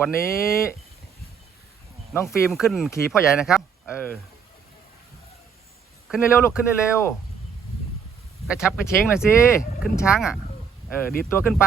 วันนี้ น้องฟิล์มขึ้นขี่พ่อใหญ่นะครับ เออ ขึ้นเร็วลูกขึ้นเร็วกระชับกระเฉงหน่อยสิขึ้นช้างอะ เออดีตัวขึ้นไป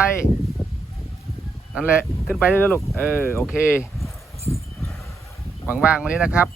นั่นแหละขึ้นไปเรื่อยๆลูกเออโอเคว่างๆวันนี้นะครับ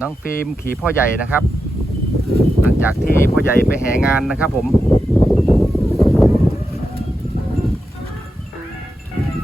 น้องฟิล์มขี่พ่อใหญ่นะครับ หลังจากที่พ่อใหญ่ไปแห่งานนะครับ ผม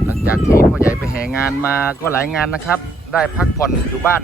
หลังจากที่ แห่งานมาก็หลายงานนะครับ ได้พักผ่อนอยู่บ้าน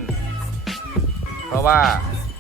เพราะว่า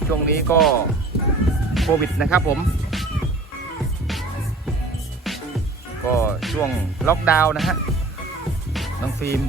ช่วงนี้ก็โควิดนะครับผม ก็ช่วงล็อกดาวน์นะฮะน้องฟิล์ม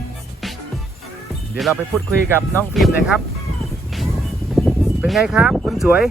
เดี๋ยวเราไปพูดคุยกับน้องฟิล์มหน่อยครับ เป็นไงครับคุณสวย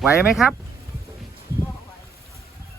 ไหวไหมครับ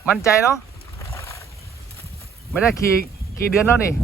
มั่นใจเนาะไม่ได้ขี่ กี่เดือนแล้วนี่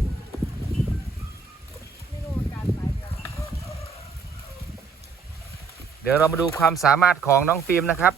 เดี๋ยวเรามาดูความสามารถของน้องฟิล์มนะครับ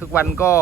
ทุกวันก็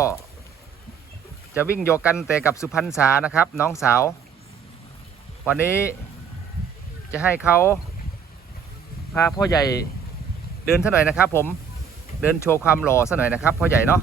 จะวิ่งโยกันแต่กับสุพรรณษานะครับ น้องสาว วันนี้จะให้เขาพาพ่อใหญ่เดินซะหน่อยนะครับ ผมเดินโชว์ความหล่อซะหน่อยนะครับพ่อใหญ่เนาะ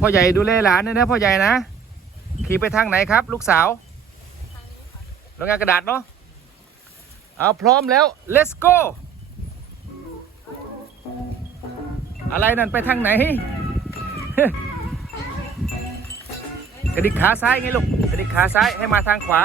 พ่อใหญ่ดูแลหลานด้วยนะพ่อใหญ่นะ ขี่ไปทางไหนครับ ลูกสาวโรงงานกระดาษเนาะเอาพร้อมแล้ว let's go อะไรนั่นไปทางไหน กระดิกขาซ้ายไงลูกกระดิกขาซ้ายให้มาทางขวา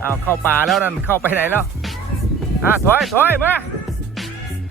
เอาเข้าป่าแล้วนั่นเข้าไปไหนแล้วอะถอยถอยมา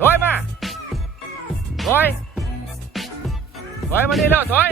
ถอยมาถอยถอยมานี่แล้วถอย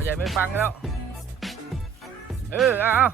พ่อใหญ่ไม่ฟังแล้ว เออเอาเอา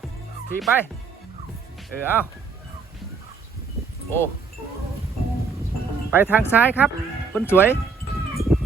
ขี่ไป เออเอาโอ้ไปทางซ้ายครับ คนสวย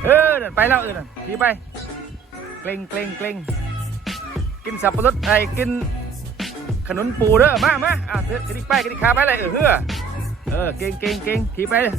เออนั่นไปแล้วเออนั่นขี่ไป เกรงเกรงเกรงกินสับปะรดไอ้กินขนุนปูเด้อมามาอะเตือนกระดิกไปกระดิกขาไปเลยเออเฮือเออเก่งเก่งเก่งขี่ไปเลย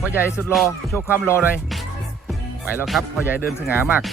พ่อใหญ่สุดรอโชว์ความรอหน่อยไปแล้วครับพ่อใหญ่เดินสง่ามาก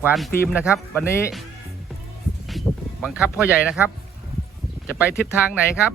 ควานฟิล์มนะครับ วันนี้ บังคับพ่อใหญ่นะครับ จะไปทิศทางไหนครับ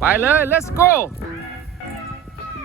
ไปเลย let's go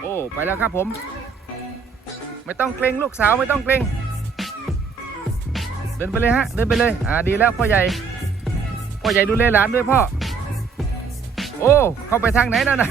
โอ้ไปแล้วครับผม ไม่ต้องเกรงลูกสาวไม่ต้องเกรงเดินไปเลยฮะเดินไปเลยอ่าดีแล้วพ่อใหญ่พ่อใหญ่ดูแลหลานด้วยพ่อ โอ้เข้าไปทางไหนนั่นนะ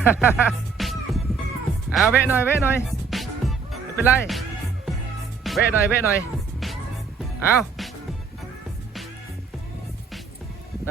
เอาแวะหน่อยแวะหน่อยไม่เป็นไรแวะหน่อยแวะหน่อย เอา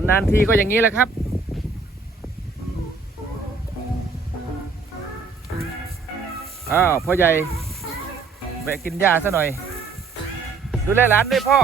นานๆทีก็อย่างนี้แหละครับ อ้าวพ่อใหญ่แวะกินหญ้าซะหน่อย ดูแลหลานด้วยพ่อ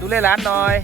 ดูแลหลานหน่อย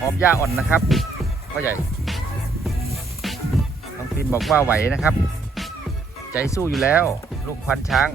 หอมหญ้าอ่อนนะครับพ่อใหญ่น้องฟิล์มบอกว่าไหวนะครับ ใจสู้อยู่แล้ว ลูกควันช้าง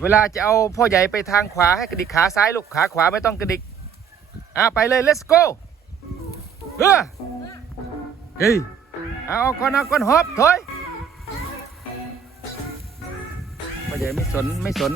เวลาจะเอาพ่อใหญ่ไปทางขวาให้กระดิกขาซ้ายลูกขาขวาไม่ต้องกระดิก อะ ไปเลย let's go เออเฮ้ยเอาเอาก่อนเอาก่อนหอบถอยพ่อใหญ่ไม่สนไม่สน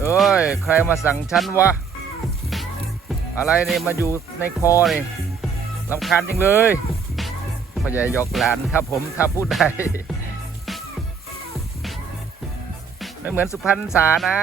เอ้ย ใครมาสั่งฉันวะ อะไรนี่มาอยู่ในคอนี่ลำคาญจริงเลยพ่อใหญ่หยอกหลานครับผมถ้าพูดได้ไม่เหมือนสุพรรณษานะ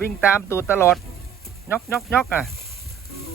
วิ่งตามตูดตลอดยอกยอกยอกอะ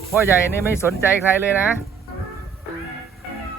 พ่อใหญ่นี่ไม่สนใจใครเลยนะ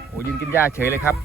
โอ้ยืนกินหญ้าเฉยเลยครับ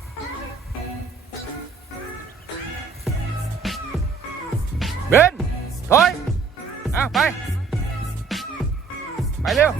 เบนถอยอะไป ไปเร็ว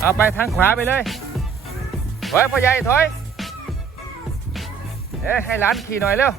เอาไปทางขวาไปเลยถอยพ่อใหญ่ถอย เอ๊ะให้หลานขี่หน่อยเร็ว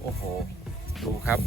โอ้โห ดูครับ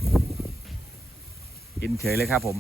กินเฉยเลยครับผม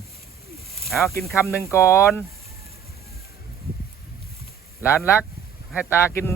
เอากินคำหนึ่งก่อนหลานรักให้ตากิน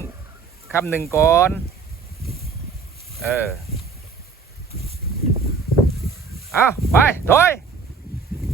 คำหนึ่งก่อน เออ เอาไปถอย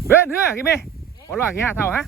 เบนเฮือกี่เมหมดว่ากี่ห้าเท่าฮะ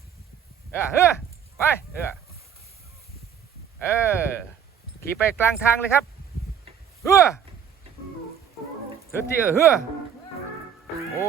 เออเฮือไปเออเออขี่ไปกลางทางเลยครับเฮือเฮือจีเออเฮือโอ้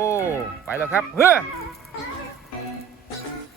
ไปแล้วครับเฮือ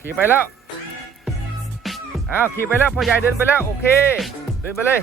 ขี่ไปแล้วอ้าวขี่ไปแล้วพ่อใหญ่เดินไปแล้วโอเคเดินไปเลย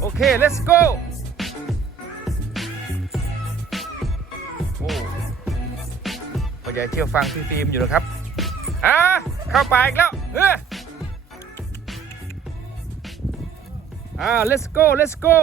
โอเค let's go พ่อใหญ่เชื่อฟังพี่ฟิล์มอยู่นะครับอ่าเข้าไปอีกแล้วเอออ่า let's go let's go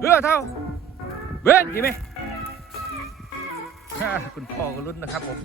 เรือเท่าเบนกี่ไหมคุณพ่อก็ลุ้นนะครับผม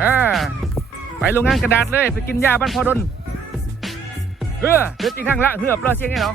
อ่า ไปโรงงานกระดาษเลย ไปกินหญ้าบ้านพ่อดนเออเดือดจริงข้างละเหือบเราเสียงไงเนาะ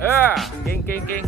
เออ เก่งเก่งเก่ง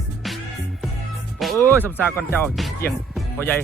โอ้ยสมสารก่อนเจ้าเจียง พ่อใหญ่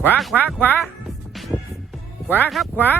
ขวาขวาขวาขวาครับขวา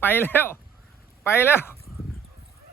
ไปแล้ว ไปแล้ว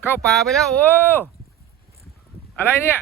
เข้าป่าไปแล้ว โอ้ อะไรเนี่ย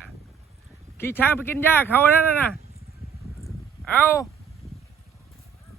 ขี่ช้างไปกินหญ้าเขานั่นน่ะ เอา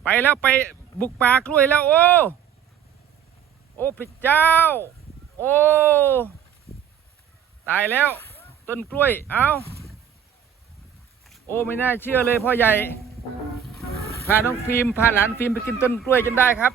ไปแล้วไปบุกป่ากล้วยแล้ว โอ้ โอ้พระเจ้า โอ้ ตายแล้ว ต้นกล้วย เอาโอ้ไม่น่าเชื่อเลยพ่อใหญ่ พาน้องฟิล์มพาหลานฟิล์มไปกินต้นกล้วยจนได้ครับ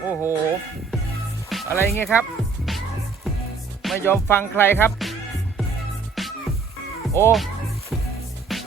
โอ้โห อะไรเงี้ยครับ ไม่ยอมฟังใครครับ โอ้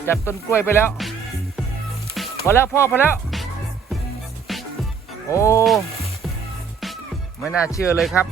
จับต้นกล้วยไปแล้ว พอแล้วพ่อพอแล้ว โอ้ ไม่น่าเชื่อเลยครับ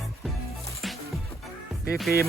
พี่ฟิล์ม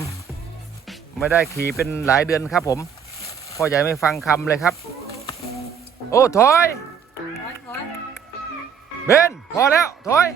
ไม่ได้ขี่เป็นหลายเดือนครับผมพ่อใหญ่ไม่ฟังคำเลยครับ โอ้ถอยถอยเบนพอแล้วถอย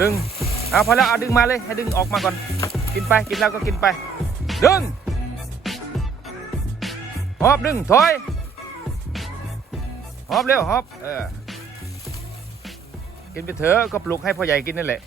ดึงเอาพอแล้วเอาดึงมาเลยให้ดึงออกมาก่อน กินไปกินแล้วก็กินไป ดึงหอบดึงถอย หอบเร็วหอบเออกินไปเถอะก็ปลุกให้พ่อใหญ่กินนั่นแหละ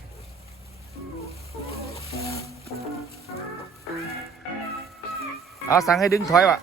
เอาสั่งให้ดึงถอยวะ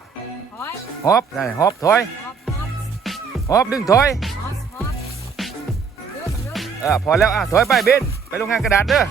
ถอยหอบนั่นหอบถอยฮอบฮอบหอบดึงถอยฮอบฮอบดึงดึงเออพอแล้วอะถอยไปเบนไปโรงงานกระดาษเด้อ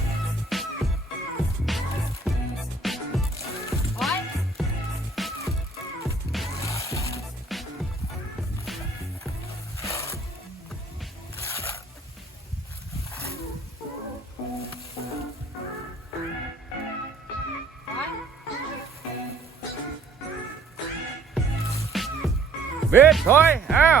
เบนถอยอ้าว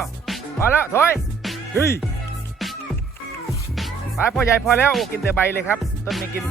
พอแล้วถอยเฮ้ยไปพ่อใหญ่พอแล้วโอ้กินแต่ใบเลยครับ ต้นไม่กิน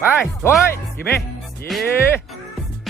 ไปถอยกี่เมยี่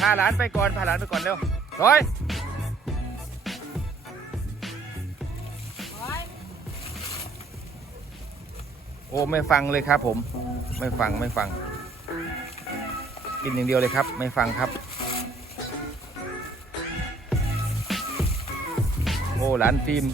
พาหลานไปก่อนพาหลานไปก่อนเร็วถอยโอ้ไม่ฟังเลยครับผมไม่ฟังไม่ฟัง กินอย่างเดียวเลยครับ ไม่ฟังครับ อ้หลานฟิล์ม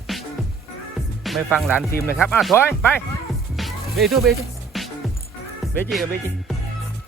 ไม่ฟังหลานฟิล์มเลยครับอ้าวถอยไปเบจูเบจูเบจีกับเบจี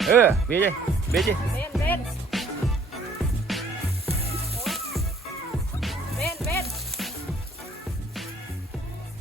เออเบจีเบจีเบนเบนเบนเบน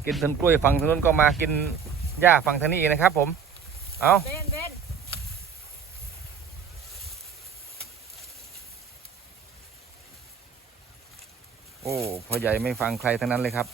กินต้นกล้วยฝั่งทางนู้นก็มากินหญ้าฝั่งทางนี้อีกนะครับผมเอาเบนเบน โอ้พ่อใหญ่ไม่ฟังใครทั้งนั้นเลยครับ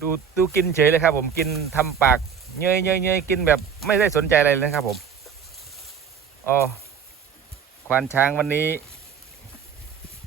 ดูดูกินเฉยเลยครับ ผมกินทำปากเงยเงยเงยกินแบบไม่ได้สนใจอะไรเลยนะครับ ผมอ๋อควานช้างวันนี้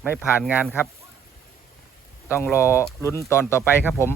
ไม่ผ่านงานครับ ต้องรอลุ้นตอนต่อไปครับ ผม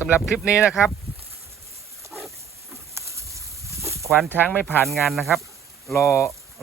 สำหรับคลิปนี้นะครับ ควานช้างไม่ผ่านงานนะครับ รอ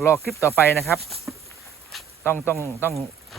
รอคลิปต่อไปนะครับ ต้องต้องต้อง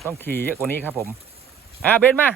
ต้องขี่เยอะกว่านี้ครับผม อ่าเบนมา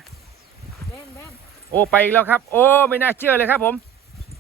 เบนเบนโอ้ไปอีกแล้วครับ โอ้ไม่น่าเชื่อเลยครับผม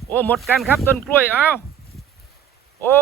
โอ้หมดกันครับต้นกล้วยเอ้าโอ้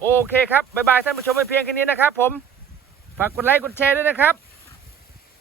โอเคครับบ๊ายบายท่านผู้ชมไปเพียงแค่นี้นะครับ ผมฝากกดไลค์กดแชร์ด้วยนะครับ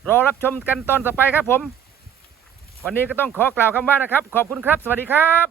รอรับชมกันตอนต่อไปครับผม วันนี้ก็ต้องขอกล่าวคำว่านะครับ ขอบคุณครับ สวัสดีครับ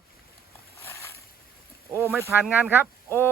โอ้ไม่ผ่านงานครับ โอ้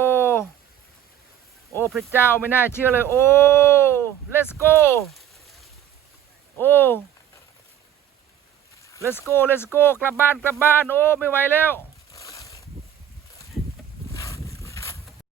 โอ้พระเจ้าไม่น่าเชื่อเลย โอ้ let's go โอ้ let's go let's go กลับบ้านกลับบ้าน โอ้ ไม่ไหวแล้ว